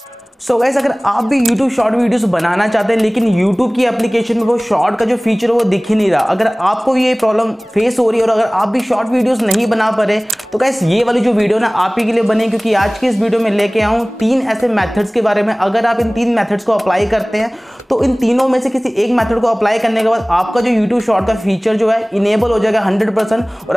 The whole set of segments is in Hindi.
सो so गैस अगर आप भी YouTube शॉर्ट वीडियोस बनाना चाहते हैं, लेकिन YouTube की एप्लीकेशन में वो शॉर्ट का जो फीचर है वो दिख ही नहीं रहा। अगर आपको भी ये प्रॉब्लम फेस हो रही है और अगर आप भी शॉर्ट वीडियोस नहीं बना पा रहे तो गैस ये वाली जो वीडियो ना, आप ही के लिए बने क्योंकि आज की इस वीडियो में लेके आऊँ तीन ऐसे मैथड्स के बारे में। अगर आप इन तीन मेथड्स को अप्लाई करते हैं तो इन तीनों में से किसी एक मेथड को अप्लाई करने के बाद आपका जो यूट्यूब शॉर्ट का फीचर जो है इनेबल हो जाएगा 100% और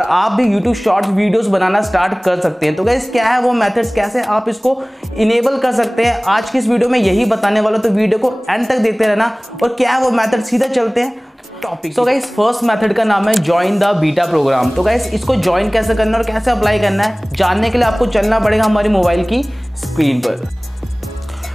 आप भी यूट्यूब शॉर्ट वीडियोस बनाना स्टार्ट कर सकते हैं। तो गैस क्या है वो मेथड्स कैसे आप इसको इनेबल कर सकते हैं? आज की इस वीडियो में यही बताने वाला तो वीडियो को एंड तक देखते रहना। और क्या है वो मेथड सीधा चलते हैं? टॉपिक तो गाइस फ़र्स्ट मेथड का नाम है ज्वाइन द बीटा प्रोग्राम तो गाइस इसको ज्वाइन कैसे करना है और कैसे अप्लाई करना है जानने के लिए आपको चलना पड़ेगा हमारी मोबाइल की स्क्रीन पर।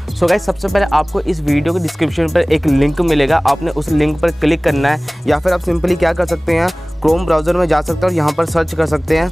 सो so गाइस सबसे पहले आपको इस वीडियो के डिस्क्रिप्शन पर एक लिंक मिलेगा। आपने उस लिंक पर क्लिक करना है या फिर आप सिंपली क्या कर सकते हैं क्रोम ब्राउज़र में जा सकते हैं और यहाँ पर सर्च कर सकते हैं।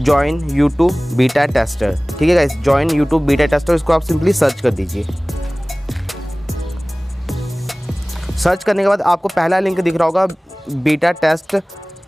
जॉइन यूट्यूब बीटा टेस्टर ठीक है guys join YouTube beta tester इसको आप सिंपली सर्च कर दीजिए। सर्च करने के बाद आपको पहला लिंक दिख रहा होगा beta test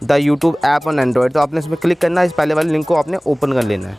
the YouTube app on Android तो आपने इसमें क्लिक करना है, इस पहले वाले लिंक को आपने ओपन कर लेना है।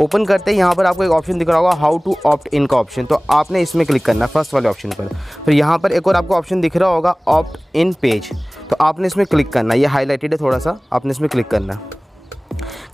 ओपन करते ही यहाँ पर आपको एक ऑप्शन दिख रहा होगा हाउ टू ऑप्ट इन का ऑप्शन तो आपने इसमें क्लिक करना है फ़र्स्ट वाले ऑप्शन पर। फिर यहाँ पर एक और आपको ऑप्शन दिख रहा होगा ऑप्ट इन पेज तो आपने इसमें क्लिक करना ये हाईलाइटेड है थोड़ा सा, आपने इसमें क्लिक करना है।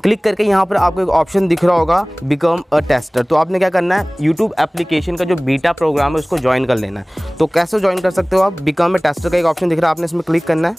क्लिक करके यहाँ पर आपको एक ऑप्शन दिख रहा होगा बिकम अ टेस्टर तो आपने क्या करना है? यूट्यूब एप्लीकेशन का जो बीटा प्रोग्राम है, उसको ज्वाइन कर लेना है। तो कैसे ज्वाइन कर सकते हो आप? बिकम अ टेस्टर का एक ऑप्शन दिख रहा है, आपने इसमें क्लिक करना है।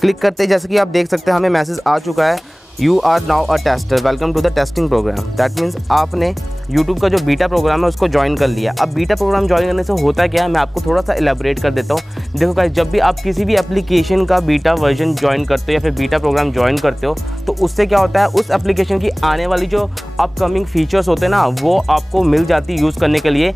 क्लिक करते जैसे कि आप देख सकते हैं, हमें मैसेज आ चुका है you are now a tester welcome to the testing program that means आपने यूट्यूब का जो बीटा प्रोग्राम है, उसको ज्वाइन कर लिया। अब बीटा प्रोग्राम ज्वाइन करने से होता क्या है, मैं आपको थोड़ा सा एलेबरेट कर देता हूँ। देखो गाइस जब भी आप किसी भी एप्लीकेशन का बीटा वर्जन ज्वाइन करते हो या फिर बीटा प्रोग्राम ज्वाइन करते हो तो उससे क्या होता है, उस एप्लीकेशन की आने वाली जो अपकमिंग फीचर्स होते हैं ना, वो आपको मिल जाती यूज़ करने के लिए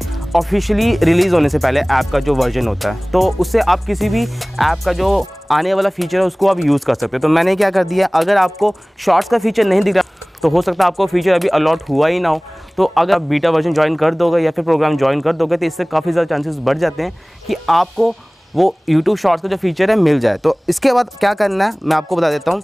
ऑफिशियली रिलीज़ होने से पहले ऐप का जो वर्जन होता है। तो उससे आप किसी भी ऐप का जो आने वाला फीचर है, उसको आप यूज़ कर सकते हो। तो मैंने क्या कर दिया, अगर आपको शॉर्ट्स का फीचर नहीं दिख रहा तो हो सकता है आपको फीचर अभी अलॉट हुआ ही ना हो। तो अगर आप बीटा वर्जन ज्वाइन कर दोगे या फिर प्रोग्राम ज्वाइन कर दोगे तो इससे काफ़ी ज़्यादा चांसेस बढ़ जाते हैं कि आपको वो यूट्यूब शॉर्ट्स का जो फीचर है मिल जाए। तो इसके बाद क्या करना है, मैं आपको बता देता हूँ।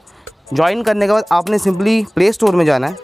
ज्वाइन करने के बाद आपने सिंपली प्ले स्टोर में जाना है।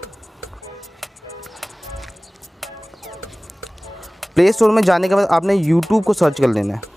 प्ले स्टोर में जाने के बाद आपने यूट्यूब को सर्च कर लेना है।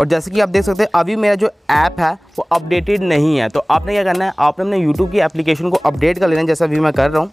और जैसे कि आप देख सकते हैं, अभी मेरा जो ऐप है, वो अपडेटेड नहीं है। तो आपने क्या करना है, आपने अपने यूट्यूब की एप्लीकेशन को अपडेट कर लेना है, जैसा अभी मैं कर रहा हूँ।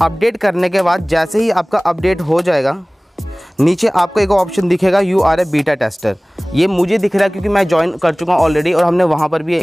अपडेट करने के बाद जैसे ही आपका अपडेट हो जाएगा, नीचे आपको एक ऑप्शन दिखेगा you are a beta tester ये मुझे दिख रहा है क्योंकि मैं ज्वाइन कर चुका हूँ ऑलरेडी और हमने वहाँ पर भी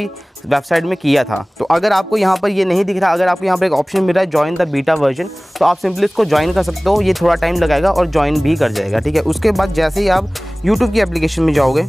वेबसाइट में किया था। तो अगर आपको यहाँ पर ये नहीं दिख रहा, अगर आपको यहाँ पर एक ऑप्शन मिल रहा है ज्वाइन द बीटा वर्जन तो आप सिंपली इसको ज्वाइन कर सकते हो। ये थोड़ा टाइम लगाएगा और ज्वाइन भी कर जाएगा, ठीक है? उसके बाद जैसे ही आप यूट्यूब की एप्लीकेशन में जाओगे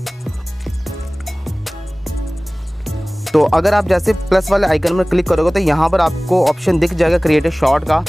तो अगर आप जैसे प्लस वाले आइकन में क्लिक करोगे तो यहाँ पर आपको ऑप्शन दिख जाएगा क्रिएट ए शॉर्ट का।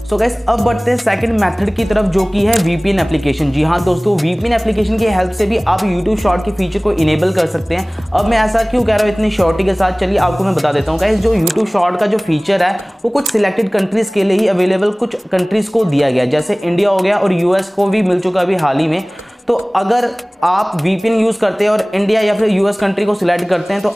सो so गैस अब बढ़ते हैं सेकंड मेथड की तरफ़ जो कि है वीपीएन एप्लीकेशन जी हाँ दोस्तों वीपीएन एप्लीकेशन की हेल्प से भी आप यूट्यूब शॉर्ट के फीचर को इनेबल कर सकते हैं। अब मैं ऐसा क्यों कह रहा हूँ इतनी शॉर्टी के साथ? चलिए आपको मैं बता देता हूँ। गैस जो यूट्यूब शॉर्ट का जो फीचर है, वो कुछ सिलेक्टेड कंट्रीज़ के लिए ही अवेलेबल कुछ कंट्रीज़ को दिया गया। जैसे इंडिया हो गया और यूएस को भी मिल चुका अभी हाल ही में। तो अगर आप वीपीएन यूज़ करते हैं और इंडिया या फिर यूएस कंट्री को सिलेक्ट करते हैं तो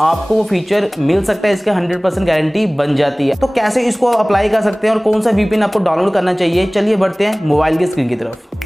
आपको वो फीचर मिल सकता है, इसके 100 परसेंट गारंटी बन जाती है। तो कैसे इसको अप्लाई कर सकते हैं और कौन सा वीपीएन आपको डाउनलोड करना चाहिए? चलिए बढ़ते हैं मोबाइल की स्क्रीन की तरफ़।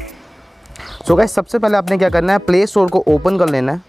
सो so सबसे पहले आपने क्या करना है? प्ले स्टोर को ओपन कर लेना है।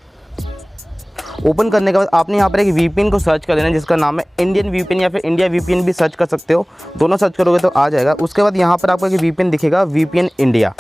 ओपन करने के बाद आपने यहाँ पर एक वीपीएन को सर्च कर लेना है, जिसका नाम है इंडियन वीपीएन या फिर इंडिया वीपीएन भी सर्च कर सकते हो। दोनों सर्च करोगे तो आ जाएगा। उसके बाद यहाँ पर आपको एक वीपीएन दिखेगा VPN India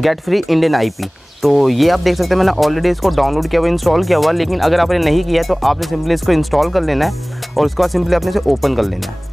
get free Indian IP तो ये आप देख सकते हैं, मैंने ऑलरेडी इसको डाउनलोड किया हुआ इंस्टॉल किया हुआ, लेकिन अगर आपने नहीं किया है तो आपने सिंपली इसको इंस्टॉल कर लेना है और उसके बाद सिंपली आपने इसे ओपन कर लेना है।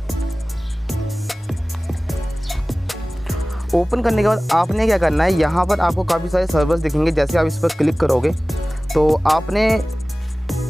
ओपन करने के बाद आपने क्या करना है, यहाँ पर आपको काफ़ी सारे सर्वर्स दिखेंगे, जैसे आप इस पर क्लिक करोगे तो आपने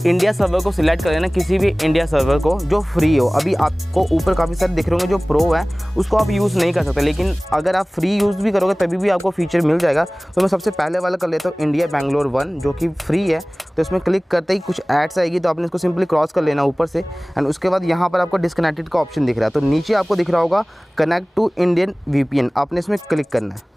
इंडिया सर्वर को सिलेक्ट कर लेना किसी भी इंडिया सर्वर को, जो फ्री हो। अभी आपको ऊपर काफ़ी सारे दिख रहे होंगे जो प्रो है, उसको आप यूज़ नहीं कर सकते। लेकिन अगर आप फ्री यूज़ भी करोगे, तभी भी आपको फीचर मिल जाएगा। तो मैं सबसे पहले वाला कर लेता हूँ इंडिया बैंगलोर वन जो कि फ्री है। तो इसमें क्लिक करते ही कुछ एड्स आएगी तो आपने इसको सिंपली क्रॉस कर लेना ऊपर से। एंड उसके बाद यहाँ पर आपको डिसकनेक्टेड का ऑप्शन दिख रहा है। तो नीचे आपको दिख रहा होगा कनेक्ट टू इंडियन वीपीएन आपने इसमें क्लिक करना है।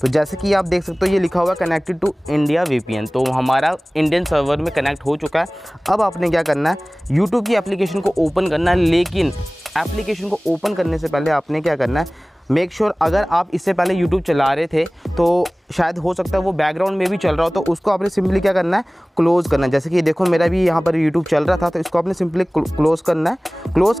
तो जैसे कि आप देख सकते हो, ये लिखा हुआ है कनेक्टेड टू इंडिया वीपीएन तो हमारा इंडियन सर्वर में कनेक्ट हो चुका है। अब आपने क्या करना है यूट्यूब की एप्लीकेशन को ओपन करना है, लेकिन एप्लीकेशन को ओपन करने से पहले आपने क्या करना है मेक श्योर sure, अगर आप इससे पहले यूट्यूब चला रहे थे तो शायद हो सकता है वो बैकग्राउंड में भी चल रहा हो तो उसको आपने सिंपली क्या करना है? क्लोज़ करना है। जैसे कि देखो मेरा भी यहाँ पर यूट्यूब चल रहा था तो इसको आपने सिंपली क्लोज़ करना है। क्लोज़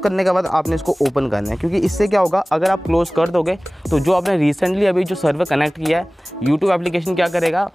करने के बाद आपने इसको ओपन करना है क्योंकि इससे क्या होगा अगर आप क्लोज़ कर दोगे तो जो आपने रिसेंटली अभी जो सर्वर कनेक्ट किया है यूट्यूब एप्लीकेशन क्या करेगा?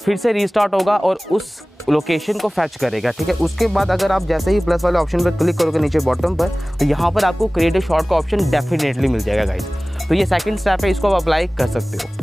फिर से रीस्टार्ट होगा और उस लोकेशन को फैच करेगा ठीक है? उसके बाद अगर आप जैसे ही प्लस वाले ऑप्शन पर क्लिक करोगे नीचे बॉटम पर तो यहाँ पर आपको क्रिएटिव शॉर्ट का ऑप्शन डेफिनेटली मिल जाएगा गाइज़ तो ये सेकेंड स्टेप है, इसको आप अप्लाई कर सकते हो।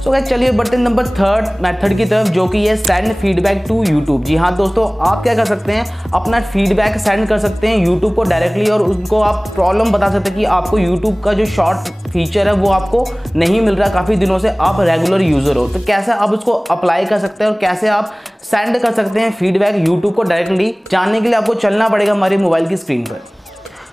सो so चलिए बढ़ते नंबर थर्ड मेथड की तरफ़, जो कि है सेंड फीडबैक टू यूट्यूब जी हाँ दोस्तों, आप क्या कर सकते हैं, अपना फीडबैक सेंड कर सकते हैं यूट्यूब को डायरेक्टली और उनको आप प्रॉब्लम बता सकते हैं कि आपको यूट्यूब का जो शॉर्ट फीचर है, वो आपको नहीं मिल रहा काफ़ी दिनों से, आप रेगुलर यूज़र हो। तो कैसे आप उसको अप्लाई कर सकते हैं और कैसे आप सेंड कर सकते हैं फीडबैक यूट्यूब को डायरेक्टली जानने के लिए आपको चलना पड़ेगा हमारे मोबाइल की स्क्रीन पर।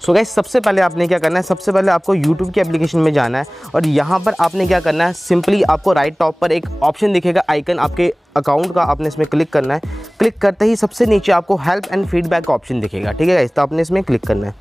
सो गाइज़ सबसे पहले आपने क्या करना है? सबसे पहले आपको यूट्यूब की एप्लीकेशन में जाना है और यहाँ पर आपने क्या करना है? सिंपली आपको राइट टॉप पर एक ऑप्शन दिखेगा आइकन आपके अकाउंट का आपने इसमें क्लिक करना है। क्लिक करते ही सबसे नीचे आपको हेल्प एंड फीडबैक का ऑप्शन दिखेगा, ठीक है तो आपने इसमें क्लिक करना है।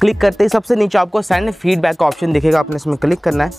क्लिक करते ही सबसे नीचे आपको सेंड फीडबैक का ऑप्शन दिखेगा, आपने इसमें क्लिक करना है।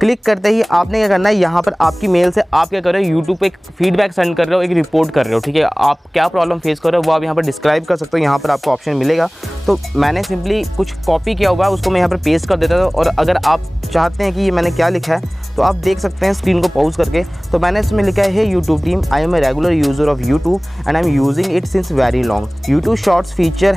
क्लिक करते ही आपने क्या करना है, यहाँ पर आपकी मेल से आप क्या कर रहे हो यूट्यूब पर एक फीडबैक सेंड कर रहे हो, एक रिपोर्ट कर रहे हो, ठीक है? आप क्या प्रॉब्लम फेस कर रहे हो, वो आप यहाँ पर डिस्क्राइब कर सकते हो, यहाँ पर आपको ऑप्शन मिलेगा। तो मैंने सिंपली कुछ कॉपी किया हुआ है, उसको मैं यहाँ पर पेस्ट कर देता हूँ और अगर आप चाहते हैं कि ये मैंने क्या लिखा है तो आप देख सकते हैं स्क्रीन को पॉज करके। तो मैंने इसमें लिखा है YouTube team I am a regular user of YouTube and I am using it since very long YouTube shorts feature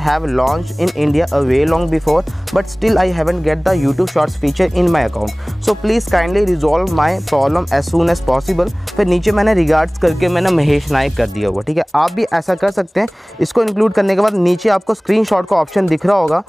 have launch in India a way long before but still I haven't get the YouTube shorts feature in my account so please kindly resolve my problem as soon as possible फिर नीचे मैंने रिगार्ड्स करके मैंने महेश नायक कर दिया हुआ, ठीक है? आप भी ऐसा कर सकते हैं। इसको इंक्लूड करने के बाद नीचे आपको स्क्रीन का ऑप्शन दिख रहा होगा।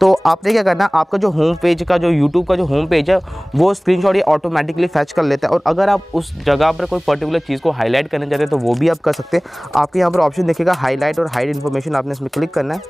तो आपने क्या करना है आपका जो होम पेज का, जो यूट्यूब का जो होम पेज है, वो स्क्रीनशॉट ये ऑटोमेटिकली फैच कर लेता है। और अगर आप उस जगह पर कोई पर्टिकुलर चीज़ को हाईलाइट करना चाहते हैं तो वो भी आप कर सकते हैं। आपके यहाँ पर ऑप्शन देखेगा हाईलाइट और हाइड इन्फॉर्मेशन आपने इसमें क्लिक करना है।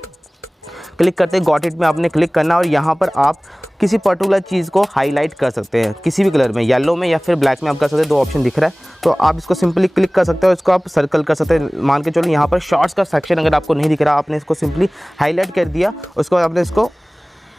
क्लिक करते गॉट इट में आपने क्लिक करना और यहाँ पर आप किसी पर्टिकुलर चीज़ को हाईलाइट कर सकते हैं, किसी भी कलर में येलो में या फिर ब्लैक में आप कर सकते हैं, दो ऑप्शन दिख रहा है। तो आप इसको सिंपली क्लिक कर सकते हैं इसको आप सर्कल कर सकते हैं। मान के चलो यहाँ पर शॉर्ट्स का सेक्शन अगर आपको नहीं दिख रहा, आपने इसको सिंपली हाईलाइट कर दिया, उसके बाद आपने इसको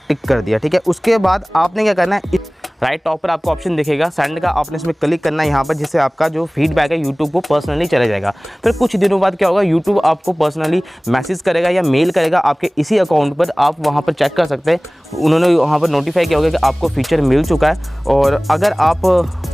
टिक कर दिया, ठीक है? उसके बाद आपने क्या करना है राइट टॉप पर आपको ऑप्शन दिखेगा। सेंड का आपने इसमें क्लिक करना है यहाँ पर, जिससे आपका जो फीडबैक है यूट्यूब को पर्सनली चला जाएगा। फिर कुछ दिनों बाद क्या होगा यूट्यूब आपको पर्सनली मैसेज करेगा या मेल करेगा आपके इसी अकाउंट पर। आप वहाँ पर चेक कर सकते हैं। उन्होंने वहाँ पर नोटिफाई किया होगा कि आपको फीचर मिल चुका है। और अगर आप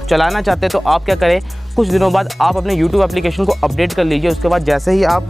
चलाना चाहते हैं तो आप क्या करें, कुछ दिनों बाद आप अपने यूट्यूब एप्लीकेशन को अपडेट कर लीजिए। उसके बाद जैसे ही आप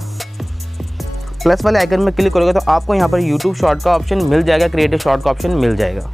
प्लस वाले आइकन में क्लिक करोगे तो आपको यहाँ पर यूट्यूब शॉर्ट का ऑप्शन मिल जाएगा क्रिएटिव शॉर्ट का ऑप्शन मिल जाएगा।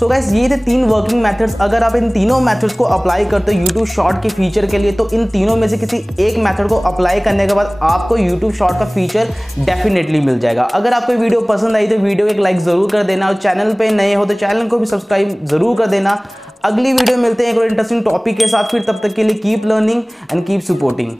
सो so गैस ये थे तीन वर्किंग मेथड्स अगर आप इन तीनों मेथड्स को अप्लाई करते हो यूट्यूब शॉर्ट के फीचर के लिए तो इन तीनों में से किसी एक मेथड को अप्लाई करने के बाद आपको यूट्यूब शॉर्ट का फीचर डेफिनेटली मिल जाएगा। अगर आपको वीडियो पसंद आई तो वीडियो एक लाइक ज़रूर कर देना और चैनल पर नए हो तो चैनल को भी सब्सक्राइब ज़रूर कर देना। अगली वीडियो मिलते हैं एक और इंटरेस्टिंग टॉपिक के साथ। फिर तब तक के लिए keep learning and keep supporting